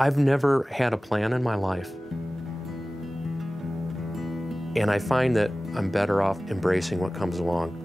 I've never had a plan in my life. And I find that I'm better off embracing what comes along.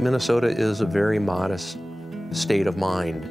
Minnesota is a very modest state of mind.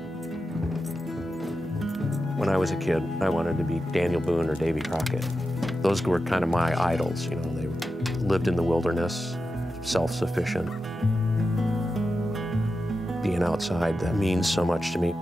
When I was a kid, I wanted to be Daniel Boone or Davy Crockett. Those were kind of my idols, you know. They lived in the wilderness, self-sufficient. Being outside, that means so much to me.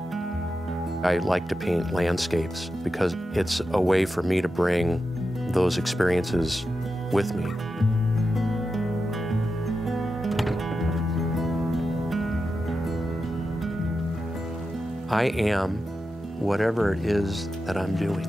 I like to paint landscapes because it's a way for me to bring those experiences with me. I am whatever it is that I'm doing.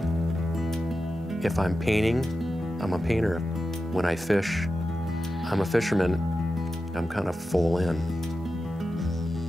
If I'm painting, I'm a painter. When I fish, I'm a fisherman. I'm kind of full in.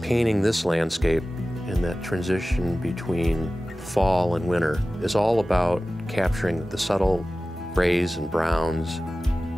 Painting this landscape in that transition between fall and winter is all about capturing the subtle grays and browns,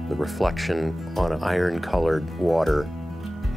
the reflection on iron-colored water,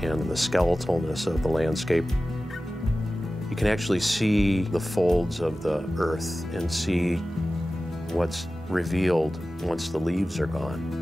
and the skeletalness of the landscape. You can actually see the folds of the earth and see what's revealed once the leaves are gone.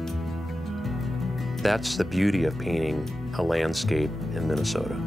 That's the beauty of painting a landscape in Minnesota.